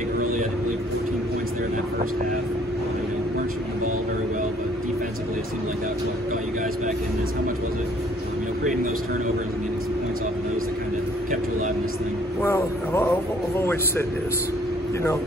early. I believe 14 points there in that first half. You know, weren't shooting the ball very well, but defensively it seemed like that what got you guys back in this. How much was it? You know, creating those turnovers and getting some points off of those that kind of kept you alive in this thing. Well, I've, always said this. You know,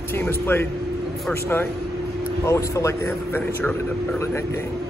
the team has played first night. I always felt like they have advantage early, early in that game.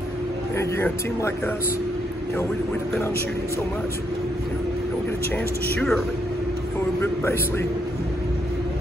And again, a team like us, you know, we, we depend on shooting so much. You know, we don't get a chance to shoot early. And we basically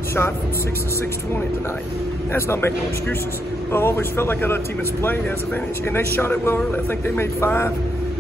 shot from 6 to 620 tonight. That's not making no excuses. But I've always felt like that other team that's playing has advantage. And they shot it well early. I think they made five,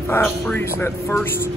five threes in that first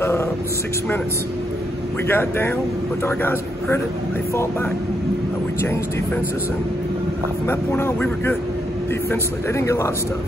uh, six minutes. We got down, but our guys credit. They fought back. Uh, we changed defenses, and uh, from that point on, we were good defensively. They didn't get a lot of stuff.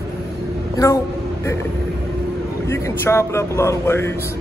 You know, it, you can chop it up a lot of ways.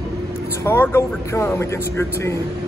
It's hard to overcome against a good team.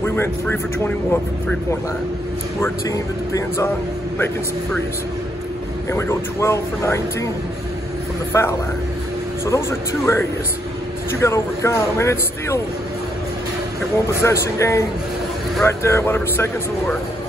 We went three for 21 from three-point line. We're a team that depends on making some threes. And we go 12 for 19 from the foul line. So those are two areas that you got to overcome. And it's still a one possession game right there, whatever seconds will work.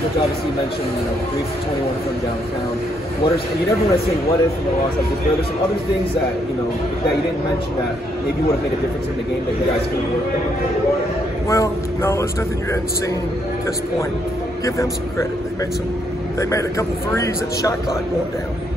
Which obviously you mentioned, you know, 3 for 21 from downtown. What are, and you never want to say what if in a loss like this, but are there some other things that, you know, that you didn't mention that maybe would have made a difference in the game that you guys could have worked Well, no, there's nothing you hadn't seen at this point. Give them some credit. They made some, they made a couple threes at the shot clock going down.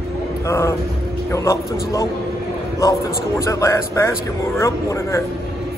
Um, you know, Lofton's low. Lofton scores that last basket when we were up one in there.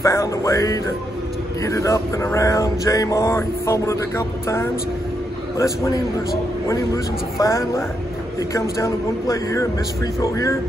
Found a way to get it up and around Jamar. He fumbled it a couple times. But that's winning and losing. Winning and losing is a fine line. It comes down to one play here, a missed free throw here,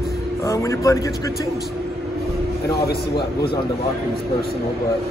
uh, when you're playing against good teams. And obviously what goes on in the locker room is personal, but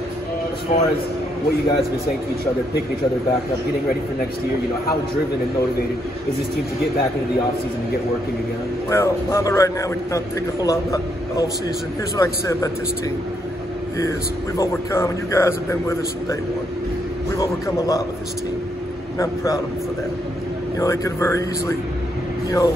as far as what you guys have been saying to each other, picking each other back up, getting ready for next year, you know, how driven and motivated is this team to get back into the offseason and get working again? Well, Mama, right now we're not think a whole lot about the offseason. Here's what I can say about this team is we've overcome, and you guys have been with us from day one. We've overcome a lot with this team, and I'm proud of them for that. You know, they could have very easily you know,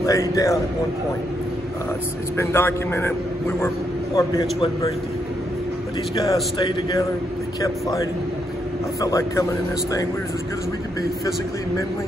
laid down at one point. Uh, it's, it's been documented. We were our bench wasn't very deep, but these guys stayed together. They kept fighting. I felt like coming in this thing, we were as good as we could be physically, mentally,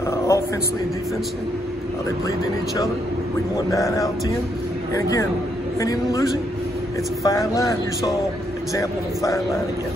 uh, offensively, and defensively. Uh, they believed in each other. We won nine out of ten. And again, winning and losing, it's a fine line. You saw example of a fine line again.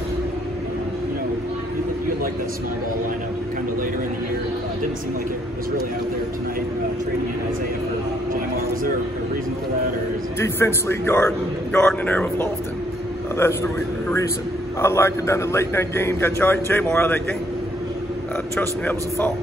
You know, you, you like that small ball lineup kind of later in the year. Uh, didn't seem like it was really out there tonight, uh, trading in Isaiah for Jamar. Was there a, reason for that? or Defensively, guarding, guarding in there with Lofton. Uh, that's the, re the, reason. I liked it done it late in that game, got Jamar out of that game. Uh, trust me, that was a fault.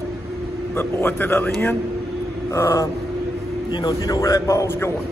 But boy, at that other end, um, you know, you know where that ball's going.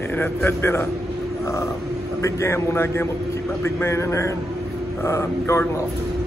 And that, that'd been a, uh, a big gamble, not gamble, to keep my big man in there and um, guarding Lofton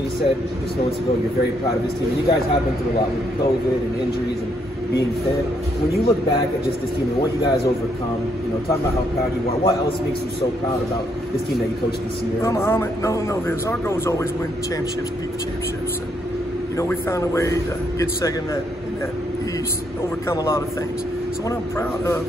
you said just moments ago you're very proud of this team, and you guys have been through a lot with COVID and injuries and being thin. When you look back at just this team and what you guys overcome, you know, talk about how proud you are, what else makes you so proud about this team that you coached this year? Well, Muhammad, no, no, this. Our goal is always win championships, beat championships. And, you know, we found a way to get second that, in that East, overcome a lot of things. So what I'm proud of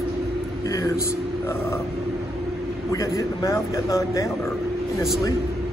is uh, we got hit in the mouth, got knocked down early in this league.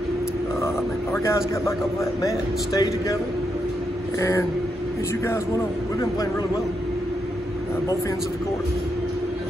Uh, our guys got back up on that mat, stayed together, and as you guys went on, we've been playing really well, uh, both ends of the court.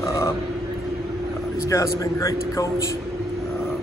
Uh, uh these guys have been great to coach. Uh,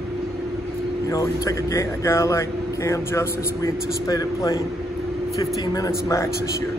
you know, you take a, a, guy like Cam Justice, we anticipated playing 15 minutes max this year.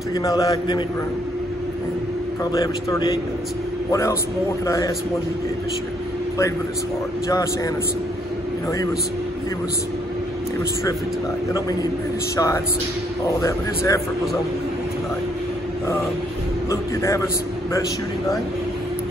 Took him out of the academic room, probably averaged 38 minutes. What else more could I ask one he gave this year? Played with his heart. Josh Anderson, you know, he was he was he was terrific tonight. I don't mean he made his shots and all that, but his effort was unbelievable tonight. Um, Luke didn't have his best shooting night.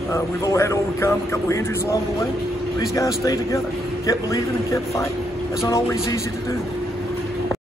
Uh, we've all had to overcome a couple of injuries along the way. But these guys stayed together, kept believing and kept fighting. That's not always easy to do.